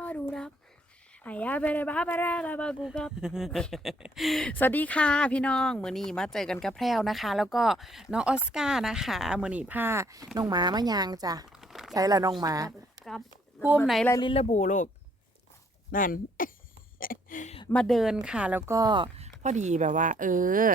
บาดูรับอายาเบรบาบาราลาบาบูกับสวัสดีค่ะพี่น้องมือนี้มาเจอกันกับแพรวนะคะ แล้วก็น้องออสการ์นะคะมือนี้ผ้าน้องหมามายางจ้ะใช้ละน้องหมากับพุ่มไหนละลิลละบูลูกนั่น มาเดินค่ะ แล้วก็พอดีแบบว่า เออ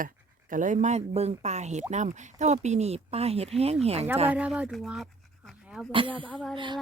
ก็เลยมาเบิงปลาเห็ดน้ำแต่ว่าปีนี้ปลาเห็ดแห้งแห้งอายาจ้ะ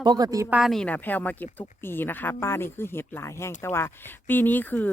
ปกติป้านี่นะแพลวมาเก็บทุกปีนะคะ ป้านี่คือเห็ดหลายแห้งแต่ว่า ปีนี้คือ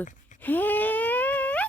แห้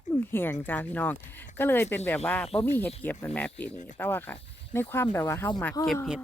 งแห้งจ้าพี่น้อง ก็เลยเป็นแบบว่าบ่มีเห็ดเก็บนั่นแหม่ปีนี้ แต่ว่าก็ในความแบบว่าเฮามาเก็บเห็ด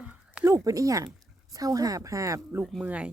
ลูกเป็นอีหยังเศร้าหาบหาบลูกเมื่อย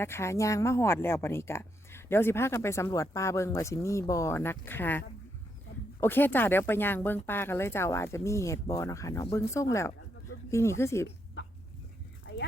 นะคะยางมาหอดแล้วปนิกะเดี๋ยวสิพากันไปสำรวจป่าเบิงว่าสิมีบอนะคะโอเคจ้าเดี๋ยวไปย่างเบิงป่ากันเลยจ้าว่าจะมีเห็ดบอเนาะค่ะเนาะเบิงส่งแล้วปีนี้คือสิอายา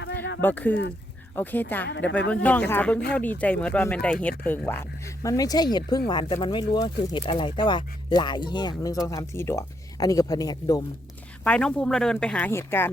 บาราบ่คือโอเคจ้ะเดี๋ยวไปเบิ้งเห็ดกันค่ะเบิ้งแพ้วดีใจเหมือนว่ามันได้เห็ดเพิงหวาน มันไม่ใช่เห็ดพึ่งหวานแต่มันไม่รู้ว่าคือเห็ดอะไร แต่ว่าหลายแห้งหนึ่งสองสามสี่ดอก อันนี้กับแผนกดม ไปน้องภูมิเราเดินไปหาเห็ดกัน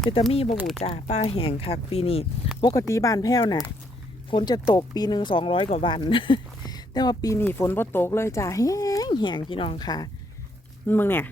เจตามี่บบูจ้าป้าแห้งคักปีนี้ปกติบ้านแพ้วน่ะฝนจะตกปีหนึ่งสองร้อยกว่าวัน แต่ว่าปีนี้ฝนบ่ตกเลยจ้าแห้งแห้งพี่น้องค่ะมึงเนี่ย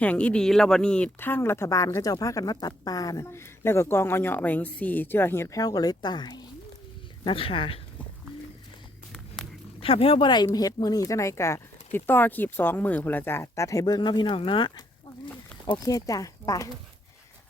แห่งอีดีเราบันีทั้งรัฐบาลเขาเจ้าพากันมาตัดปลาน่ะแล้วก็กองเอาเหาะไปอย่างสี่เชื่อเห็ดแพ้วก็เลยตายนะคะ ถ้าแพ้วบ่ได้เฮ็ดมือนี้จังไหนกะติดต่อคลิปสองมือพละจ้ะตัดให้เบิ่งเนาะพี่น้องเนาะโอเคจ้ะไป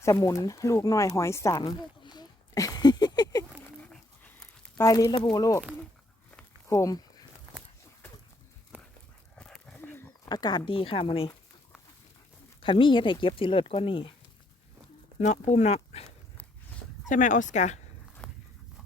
สมุนลูกน้อยหอยสังไปลิ้นระบูลูกโคมอากาศดีค่ะมื้อนี้ ขันมีเฮ็ดให้เก็บสิเลิศกว่านี่เนาะพุ่มเนาะใช่ไหมออสการ์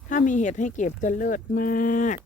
ถ้ามีเห็ดให้เก็บจะเลิศมาก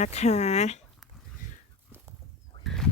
นะคะ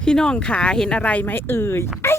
พี่น้องขาเห็นอะไรไหมเอ่ยไอ้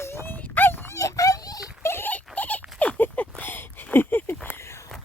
ไอ้ไอ้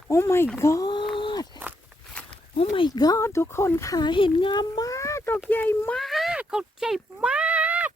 โอ้ my god โอ้ my god ทุกคนขาเห็นงามมากดอกใหญ่มากดอกใหญ่มาก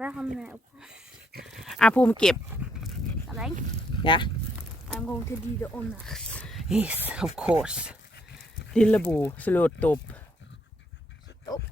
กับแม่ทำแนวอะภูมิเก็บอะไรนะ I'm going to do the honor yes of course ลิลลาบูสโลตบ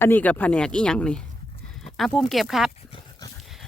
อันนี้กับแผนกอีหยังนี่อาภูมิเก็บครับ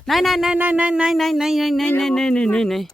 นายนายนายนายนายนายนายนายนายนายนายนายนายนายนาย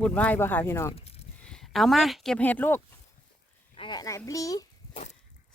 บุญไหวปะค่ะพี่น้อง เอามา เก็บเห็ดลูก I got that blee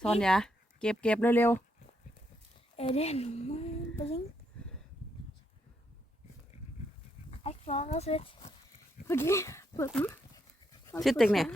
ซอนยา เก็บเก็บเร็วๆเอเดนมันไปยิง Ek klarer så vidt. OK, på den. Sitt deg ned.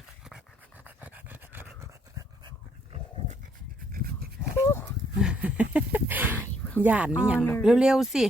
Hjernen igjen. Ble hun si?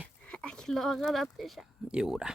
Jeg klarer dette ikke. Jo da.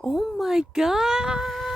Oh my god!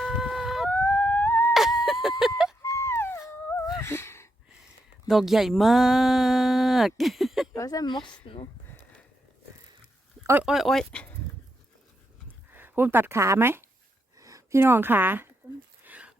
ดอกใหญ่มาก jag ser måste nog โอ้ยโอ้ยโอ้ยภูมิตัดขาไหม พี่น้องขา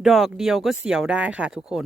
ดอกเดียวก็เสียวได้ค่ะ ทุกคน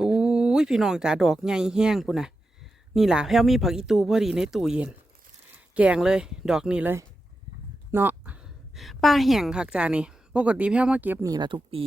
อุ้ยพี่น้องจ๋าดอกใหญ่แห้งปุ่นน่ะนี่ล่ะแพ้วมีผักอีตูพอดีในตู้เย็น แกงเลย ดอกนี้เลย เนาะป้าแห้งคักจ้านี่ปกติแพ้วมาเก็บนี่ละทุกปี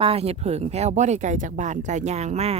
ป้าเฮ็ดเผิงแพ้วบ่ได้ไกลจากบ้านจ่ายยางมา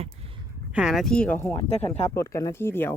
หาหน้าที่ก็หอดแต่ขันขับรถกันหน้าที่เดียว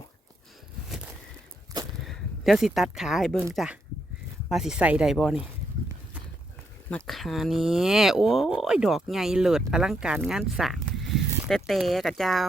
เดี๋ยวสิตัดขาให้เบิ่งจ้ะว่าสิใส่ได้บ่นี่นะคะนี่โอ้ยดอกใหญ่เลิศอลังการงานสร้างแต่แต่กับเจ้า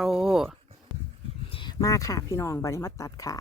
มาค่ะพี่น้องบัดนี้มาตัดขา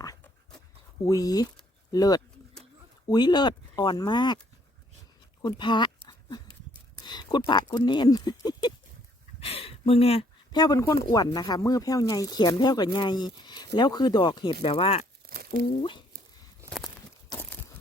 อุ้ยเลิศอุ้ยเลิศอ่อนมาก คุณพระ คุณพระคุณเน้นมึงเนี่ย แพ้วเป็นคนอ้วนนะคะมือแพ้วใหญ่แขนแพ้วกับใหญ่แล้วคือดอกเห็ดแบบว่าอุ้ย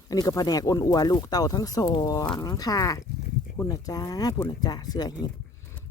อันนี้ก็แผนกอ่อนอัวลูกเต่าทั้งสองค่ะคุณนะจ้าคุณนะจ้าเสือเห็ด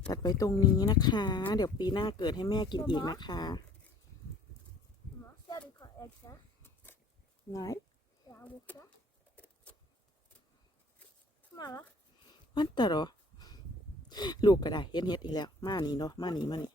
จัดไว้ตรงนี้นะคะ เดี๋ยวปีหน้าเกิดให้แม่กินอีกนะคะ Ser du hva jeg ser? ไหน Der borte. Kom her, da. มันตะเหรอ ลูกก็ได้เห็นเห็ดอีกแล้ว มานี่เนาะมานี่มานี่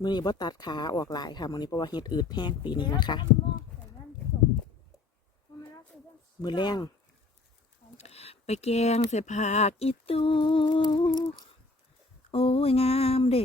มือนี้บ่ตัดขาออกหลายค่ะมือนี้เพราะว่าเห็ดอืดแห้งปีนี้นะคะ Jeg har en måte, vent sånn. Hva med det, så มือแรงไปแกงใส่ผักอีตูโอ้ยงามเด้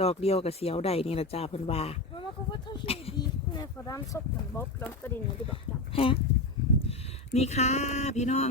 ดอกเดียวกับเสียวใดนี่ละจ้าเพิ่นว่า Mamma, hvorfor tar ikke vi bitene fra den soppen bare planter de nedi bakken? ฮะ นี่ค่ะ พี่น้อง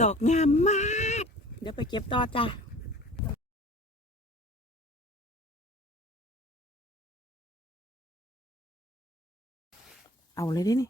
ดอกงามมาก เดี๋ยวไปเก็บต่อจ้าเอาเลยดินี่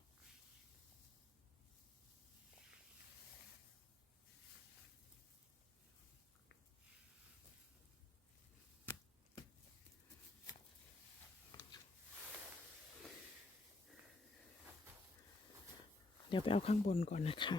เดี๋ยวไปเอาข้างบนก่อนนะคะ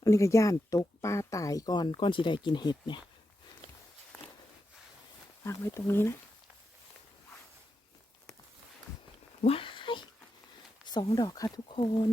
อันนี้ก็ย่านตกปลาตายก่อนก่อนสิได้กินเห็ดเนี่ยวางไว้ตรงนี้นะ ว้ายสองดอกค่ะทุกคน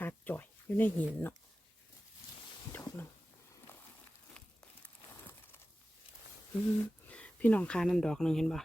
หักจ่อยอยู่ในหินเนาะดอกหนึง อืม พี่น้องคานั่นดอกหนึ่งเห็นปะ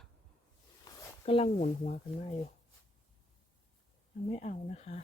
ก็ลังหมุนหัวกันมาอยู่ ยังไม่เอานะคะ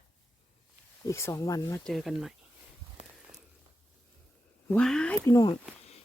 อีกสองวันมาเจอกันใหม่ ว้ายพี่น้อง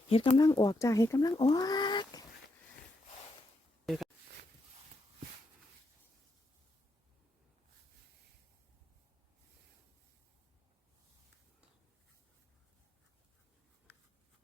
เห็ดกำลังออกจ้า เห็ดกำลังออก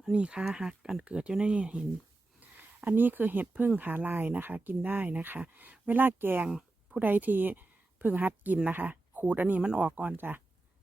อันนี้ค่ะฮักอันเกิดอยู่ในเหิน อันนี้คือเห็ดพึ่งขาลายนะคะ กินได้นะคะ เวลาแกงผู้ใดที่พึ่งหัดกินนะคะ ขูดอันนี้มันออกก่อนจ้ะ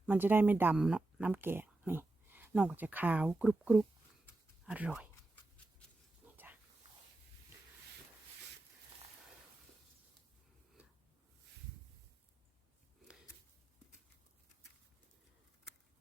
มันจะได้ไม่ดำเนาะน้ำแกงนี่นอกจากจะขาวกรุบกรุบอร่อยนี่จ้ะ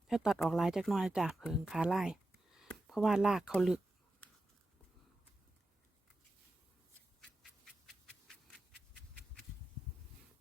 ถ้าตัดออกลายจักน้อยจ้ะเพิงขาไลายเพราะว่ารากเขาลึก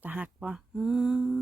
ตาหักปะอืม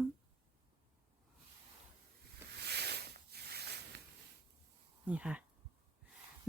นี่ค่ะ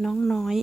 น้องน้อย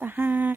ตาหัก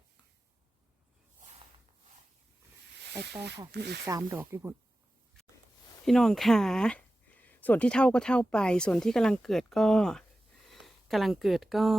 ไปต่อค่ะ มีอีกสามดอกที่พุ่นพี่น้องค่ะ ส่วนที่เท่าก็เท่าไป ส่วนที่กำลังเกิดก็กำลังเกิดก็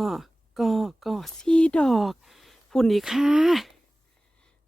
ก็ก็สี่ดอกพุ่นดีค่ะ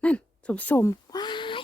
นั่นสมสมว้าย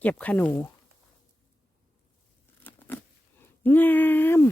เก็บขนู งาม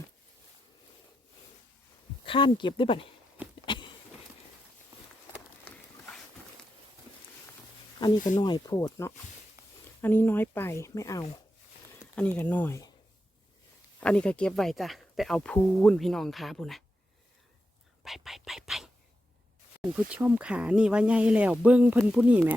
ข้านเก็บได้ปะเนี่ยอันนี้ก็น้อยโพดเนาะ อันนี้น้อยไปไม่เอา อันนี้ก็น้อย อันนี้ก็เก็บไว้จ้ะ ไปเอาพูนพี่น้องขาพูนนะไปไปไปไปท่านผู้ชมขานี่ว่าใหญ่แล้ว เบิ้งเพิ่นผู้นี่แหม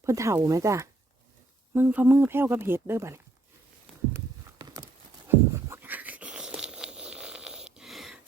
เพิ่นเถ่าไหมจ้ะมึงพะมือแพ้วกับเห็ดเด้อบัด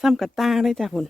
ซ้ำกับตาเลยจ้ะคุณ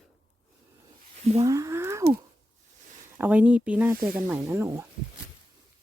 ว้าว เอาไว้นี่ปีหน้าเจอกันใหม่นะหนู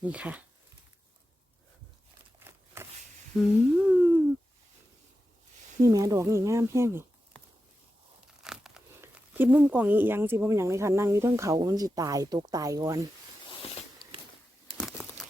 นี่ค่ะ อืม นี่แม่ดอกนี่งามแห้งนี่ที่มุมกล่องอียังสิเพราะเป็นอย่างในคันนั่งอยู่ทั้งเขามันสิตายตกตายก่อน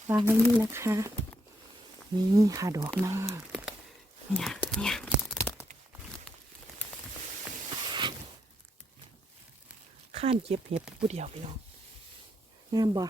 วางไว้นี่นะคะ นี่ค่ะดอกหน้าเนี่ยเนี่ยข้านเก็บเห็ดผู้เดียวไปน้องงามบ่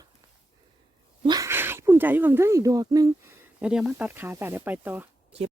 ว้ายภูมิใจอยู่ฝั่งเท่าอีกดอกหนึงเดี๋ยวเดี๋ยวมาตัดขาจ้ะเดี๋ยวไปต่อเก็บ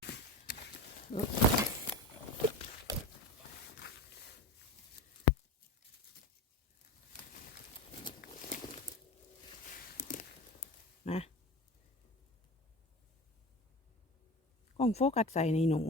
ล้องโฟกัสใส่ในหนู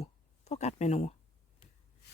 โฟกัสไปหนู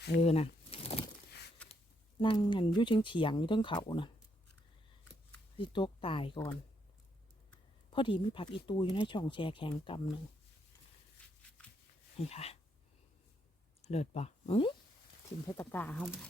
เออนั่นนั่งงันอยุ่เฉียงเฉียงอยู่เทั้งเขาน่ะสิตกตายก่อน พอดีมีผักอีตูอยู่ในช่องแช่แข็งกำหนึ่งนี่ค่ะ เลิศปะเอ้ยถิมเพชรตะกร้าเข้ามา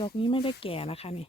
ดอกนี้ไม่ได้แก่นะคะนี่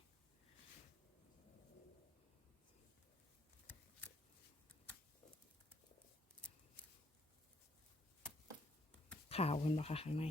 ขาวกันปะคะข้างใน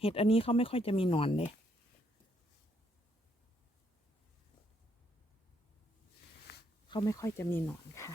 เห็ดอันนี้เขาไม่ค่อยจะมีหนอนเลยเขาไม่ค่อยจะมีหนอนค่ะ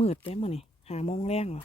มืดได้มั้นี่หาโมงแรงเหรอ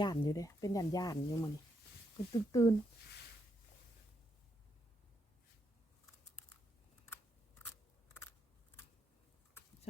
ย่านอยู่เด้เป็นย่านย่านอยู่มั้นี่ตื่นตื่นตื่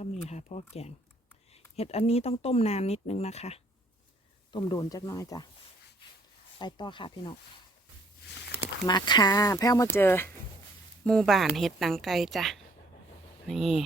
ซ้ำนี่ค่ะพ่อแกงเห็ดอันนี้ต้องต้มนานนิดนึงนะคะ ต้มโดนจักน้อยจ้ะ ไปต่อค่ะพี่น้อง มาค่ะแพ้วมาเจอหมู่บ้านเห็ดหนังไก่จ้ะ นี่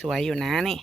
สวยอยู่นะนี่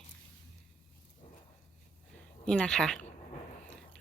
นี่นะคะ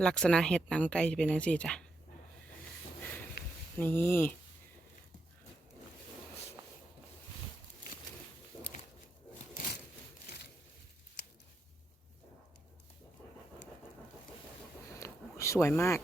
ลักษณะเห็ดหนังไก่จะเป็นยังไงจ้ะ นี่ สวยมาก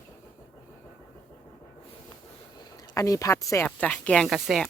อันนี้พัดแสบจ้ะ แกงกับแสบ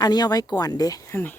อันนี้เอาไว้ก่อนเด้อนนี้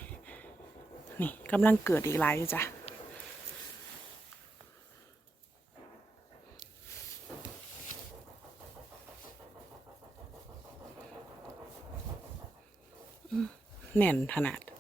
นี่กำลังเกิดอีกหลายอยู่จ้ะแน่นขนาด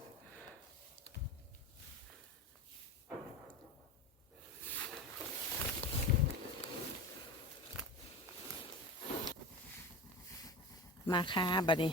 มาค่ะบัดนี้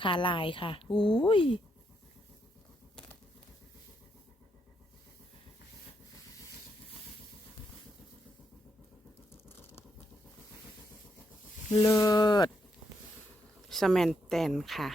คาลายค่ะอุ้ยเลิศสแมนแตนค่ะ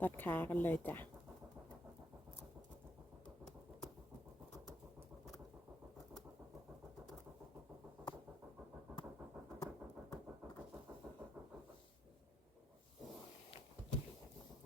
ตัดขากันเลยจ้ะ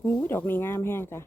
อู้ ดอกนี้งามแห้งจ้ะ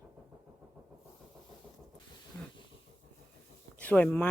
สวยม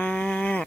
าก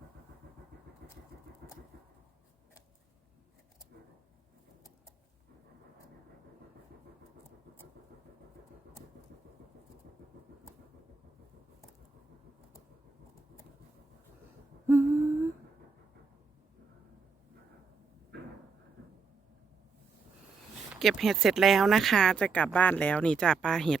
เก็บเห็ดเสร็จแล้วนะคะ จะกลับบ้านแล้วนี่จ้ะปลาเห็ด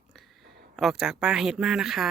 ออกจากปลาเห็ดมานะคะ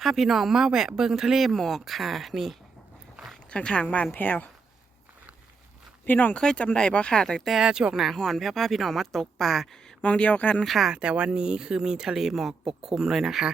พาพี่น้องมาแวะเบิงทะเลหมอกค่ะนี่ ข้างๆบ้านแพ้วพี่น้องเคยจำได้ปะค่ะแต่แต่ช่วงหนาหอนแพ้วพาพี่น้องมาตกปลามองเดียวกันค่ะ แต่วันนี้คือมีทะเลหมอกปกคลุมเลยนะคะ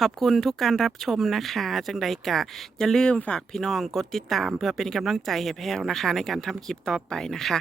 ขอบคุณทุกการรับชมนะคะ จังใดกะอย่าลืมฝากพี่น้องกดติดตาม เพื่อเป็นกำลังใจให้แพ้วนะคะ ในการทำคลิปต่อไปนะคะ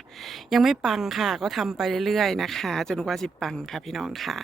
ยังไม่ปังค่ะก็ทำไปเรื่อยๆนะคะ จนกว่าสิปังค่ะพี่น้องค่ะ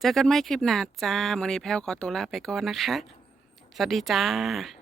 เจอกันไม่คลิปหน้าจ้ามื่อนี้แพ้วขอตัวลาไปก่อนนะคะ สวัสดีจ้า